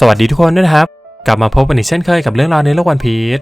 สวัสดีทุกคนด้วยนะครับ กลับมาพบกันอีกเช่นเคยกับเรื่องราวในโลกวันพีช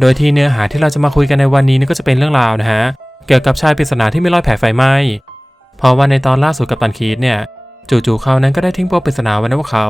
โดยที่เนื้อหาที่เราจะมาคุยกันในวันนี้นี่ก็จะเป็นเรื่องราวนะฮะเกี่ยวกับชายปริศนาที่มีรอยแผลไฟไหม้เพราะว่าในตอนล่าสุดกับตันคีดเนี่ย จู่ๆเขานั้นก็ได้ทิ้งปมปริศนาไว้นะว่าเขา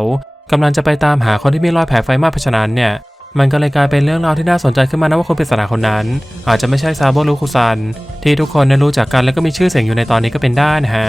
กำลังจะไปตามหาคนที่มีรอยแผลไฟไหม้เพราะฉะนั้นเนี่ย มันก็เลยกลายเป็นเรื่องราวที่น่าสนใจขึ้นมานะว่าคนปริศนาคนนั้น อาจจะไม่ใช่ซาโบรุคุซันที่ทุกคนนั้นรู้จักกันแล้วก็มีชื่อเสียงอยู่ในตอนนี้ก็เป็นได้นะฮะ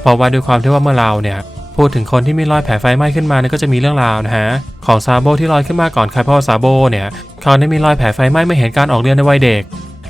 เพราะว่าด้วยความที่ว่าเมื่อเราเนี่ย พูดถึงคนที่มีรอยแผลไฟไหม้ขึ้นมาเนี่ยก็จะมีเรื่องราวนะฮะของซาโบที่ลอยขึ้นมาก่อนใครพ่อซาโบเนี่ยเขาได้มีรอยแผลไฟไหม้เมื่อเห็นการออกเรือในวัยเด็ก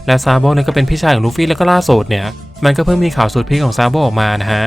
และซาโบเนี่ยก็เป็นพี่ชายของลูฟี่แล้วก็ล่าสุดเนี่ยมันก็เพิ่งมีข่าวสุดพีคของซาโบออกมานะฮะ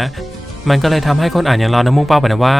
มันก็เลยทำให้คนอ่านอย่างเรานะมุ่งเป้าไปนะว่า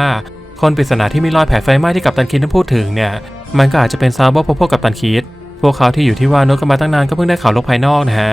คนปริศนาที่มีรอยแผลไฟไหม้ที่กัปตันคิดนั้นพูดถึงเนี่ยมันก็อาจจะเป็นซาโบพวกกับตันคิดพวกเขาที่อยู่ที่วานโนกันมาตั้งนานก็เพิ่งได้ข่าวโลกภายนอกนะฮะ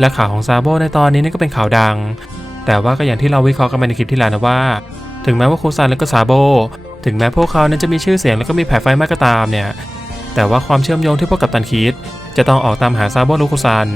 และข่าวของซาโบในตอนนี้นี่ก็เป็นข่าวดัง แต่ว่าก็อย่างที่เราวิเคราะห์กันไปในคลิปที่แล้วนะว่า ถึงแม้ว่าโคซานและก็ซาโบ ถึงแม้พวกเขานั้นจะมีชื่อเสียงแล้วก็มีแผลไฟไหม้ก็ตามเนี่ย แต่ว่าความเชื่อมโยงที่พวกกัปตันคิด จะต้องออกตามหาซาโบลูคุซัน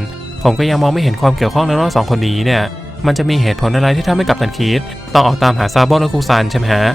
ผมก็ยังมองไม่เห็นความเกี่ยวข้องในระหว่างสองคนนี้เนี่ย มันจะมีเหตุผลอะไรที่ทำให้กัปตันคิด ต้องออกตามหาซาโบลูคุซันใช่ไหมฮะ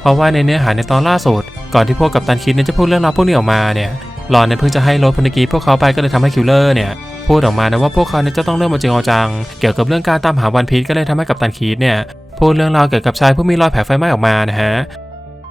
เพราะว่าในเนื้อหาในตอนล่าสุด ก่อนที่พวกกัปตันคิดเนี่ยจะพูดเรื่องราวพวกนี้ออกมาเนี่ยหลอนเนี่ยเพิ่งจะให้รถพนิกีพวกเขาไปก็เลยทำให้คิลเลอร์เนี่ยพูดออกมานะว่าพวกเขาเนี่ยจะต้องเริ่มมาจริงเอาจังเกี่ยวกับเรื่องการตามหาวันพีชก็เลยทำให้กัปตันคิดเนี่ย พูดเรื่องราวเกี่ยวกับชายผู้มีรอยแผลไฟไหม้ออกมานะฮะ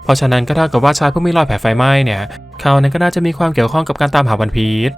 เพราะฉะนั้นก็เท่ากับว่าชายผู้มีรอยแผลไฟไหม้เนี่ยเขานั้นก็น่าจะมีความเกี่ยวข้องกับการตามหาวันพีช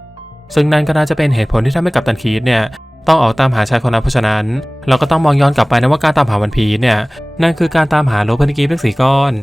ซึ่งนั่นก็น่าจะเป็นเหตุผลที่ทำให้กัปตันคีดเนี่ยต้องออกตามหาชายคนนั้นเพราะฉะนั้น เราก็ต้องมองย้อนกลับไปนะว่าการตามหาวันพีชเนี่ยนั่นคือการตามหาโลพนิกีเพียงสีก้อน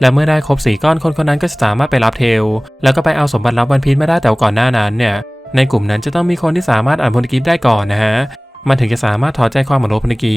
และเมื่อได้ครบสีก้อนคนคนนั้นก็จะสามารถไปรับเทล แล้วก็ไปเอาสมบัติรับวันพีชไม่ได้แต่ก่อนหน้านั้นเนี่ยในกลุ่มนั้นจะต้องมีคนที่สามารถอ่านพนิกีได้ก่อนนะฮะมันถึงจะสามารถถอดใจความของโลพนิกี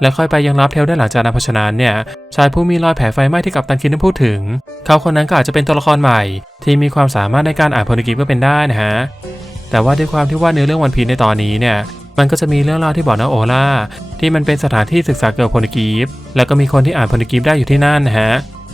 และค่อยไปยังรับเทลได้หลังจากนั้นเพราะฉะนั้นเนี่ยชายผู้มีรอยแผลไฟไหม้ที่กัปตันคิดได้พูดถึง เขาคนนั้นก็อาจจะเป็นตัวละครใหม่ ที่มีความสามารถในการอ่านพนิกีฟก็เป็นได้นะฮะแต่ว่าด้วยความที่ว่าเนื้อเรื่องวันพีในตอนนี้เนี่ยมันก็จะมีเรื่องราวที่บอกนะโอล่าที่มันเป็นสถานที่ศึกษาเกี่ยวกับพนิกีฟแล้วก็มีคนที่อ่านพนิกีฟได้อยู่ที่นั่นนะฮะ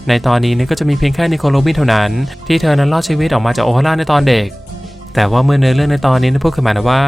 ในตอนนี้เนี่ยก็จะมีเพียงแค่นิโคลโรบินเท่านั้น ที่เธอนั้นรอดชีวิตออกมาจากโอล่าในตอนเด็ก แต่ว่าเมื่อเนื้อเรื่องในตอนนี้ได้พูดขึ้นมานะว่า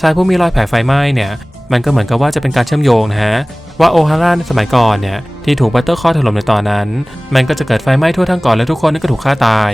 ชายผู้มีรอยแผลไฟไหม้เนี่ยมันก็เหมือนกับว่าจะเป็นการเชื่อมโยงนะฮะ ว่าโอฮาร่าในสมัยก่อนเนี่ยที่ถูกบัตเตอร์คอถล่มในตอนนั้น มันก็จะเกิดไฟไหม้ทั่วทั้งเก่อนและทุกคนนั่ก็ถูกฆ่าตาย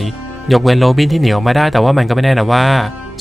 ยกเว้นโรบินที่เหนียวมาได้แต่ว่ามันก็ไม่แน่นะว่า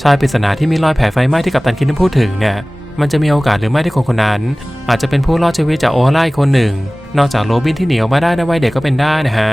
ชายปริศนาที่มีรอยแผลไฟไหม้ที่กัปตันคิดนั้นพูดถึงเนี่ยมันจะมีโอกาสหรือไม่ที่คนคนนั้น อาจจะเป็นผู้รอดชีวิตจากโอฮาร่าอีกคนหนึ่ง นอกจากโรบินที่เหนียวมาได้ในวัยเด็กก็เป็นได้นะฮะ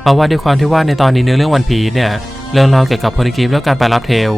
เพราะว่าด้วยความที่ว่าในตอนนี้เนื้อเรื่องวันพีเนี่ยเรื่องราวเกี่ยวกับโพนิกีฟและการไปรับเทล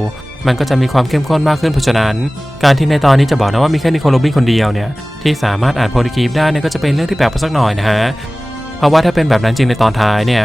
มันก็จะมีความเข้มข้นมากขึ้นเพราะฉะนั้น การที่ในตอนนี้จะบอกนะว่ามีแค่นิโคลโรบินคนเดียวเนี่ยที่สามารถอ่านโพนิกีฟได้เนี่ยก็จะเป็นเรื่องที่แปลกไปสักหน่อยนะฮะเพราะว่าถ้าเป็นแบบนั้นจริงในตอนท้ายเนี่ย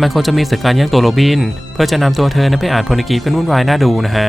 มันคงจะมีศึกการแย่งตัวโรบิน เพื่อจะนำตัวเธอนั้นไปอ่านโพนิกีฟกันวุ่นวายน่าดูนะฮะ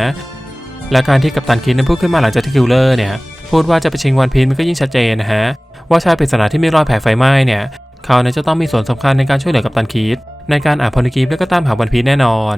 และการที่กัปตันคิดนั้นพูดขึ้นมาหลังจากที่คิลเลอร์เนี่ยพูดว่าจะไปชิงวันพีชมันก็ยิ่งชัดเจนนะฮะว่าชายปริศนาที่มีรอยแผลไฟไหม้เนี่ยเขาเนี่ยจะต้องมีส่วนสำคัญในการช่วยเหลือกัปตันคิดในการอ่านพอนิกีฟและก็ตามหาวันพีแน่นอน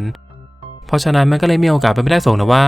เพราะฉะนั้นมันก็เลยมีโอกาสเป็นไปได้สูงนะว่า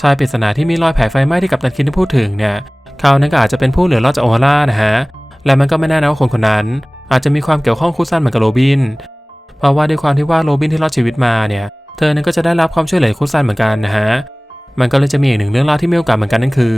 ชายปริศนาที่มีรอยแผลไฟไหม้ที่กัปตันคิดได้พูดถึงเนี่ยเขานั้นก็อาจจะเป็นผู้เหลือรอดจากโอฮาร่านะฮะและมันก็ไม่แน่นะว่าคนคนนั้น อาจจะมีความเกี่ยวข้องคู่สั้นเหมือนกับโรบิน เพราะว่าด้วยความที่ว่าโรบินที่รอดชีวิตมาเนี่ย เธอนั้นก็จะได้รับความช่วยเหลือคู่สั้นเหมือนกันนะฮะ มันก็เลยจะมีอีกหนึ่งเรื่องเล่าวที่มีโอกาสเหมือนกันนั่นคือ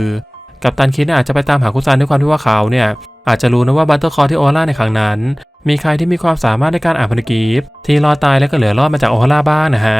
กัปตันคิดอาจจะไปตามหาคู่ซันด้วยความที่ว่าเขาเนี่ยอาจจะรู้นะว่าบัตเตอร์คอร์ที่โอฮาร่าในครั้งนั้น มีใครที่มีความสามารถในการอ่านพนกีฟที่รอดตายและก็เหลือรอดมาจากโอฮาร่าบ้างนะฮะ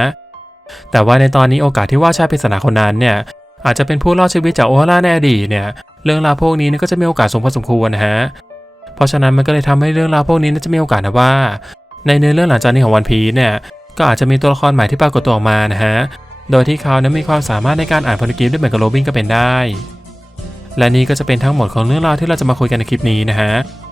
แต่ว่าในตอนนี้โอกาสที่ว่าชายปริศนาคนนั้นเนี่ยอาจจะเป็นผู้รอดชีวิตจากโอฮาร่าในอดีตเนี่ยเรื่องราวพวกนี้นก็จะมีโอกาสสูงพอสมควรนะฮะเพราะฉะนั้นมันก็เลยทำให้เรื่องราวพวกนี้น่าจะมีโอกาสนะว่า ในเนื้อเรื่องหลังจากนี้ของวันพีเนี่ยก็อาจจะมีตัวละครใหม่ที่ปรากฏตัวออกมานะฮะโดยที่เขานั้นมีความสามารถในการอ่านพันกีฟได้เหมือนกับโรบินก็เป็นได้ และนี่ก็จะเป็นทั้งหมดของเรื่องราวที่เราจะมาคุยกันในคลิปนี้นะฮะ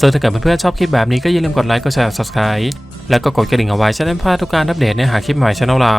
ส่วนถ้าเกิดเพื่อนๆชอบคลิปแบบนี้ก็อย่าลืมกดไลค์กดแชร์ subscribe แล้วก็กดกระดิ่งเอาไว้จะได้ไม่พลาดทุกการอัปเดตเนื้อหาคลิปใหม่ช่องเรา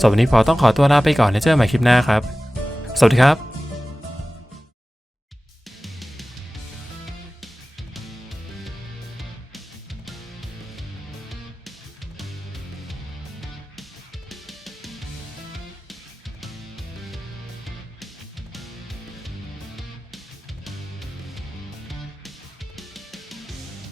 สำหรับวันนี้พอต้องขอตัวลาไปก่อนแล้วเจอกันใหม่คลิปหน้าครับ สวัสดีครับ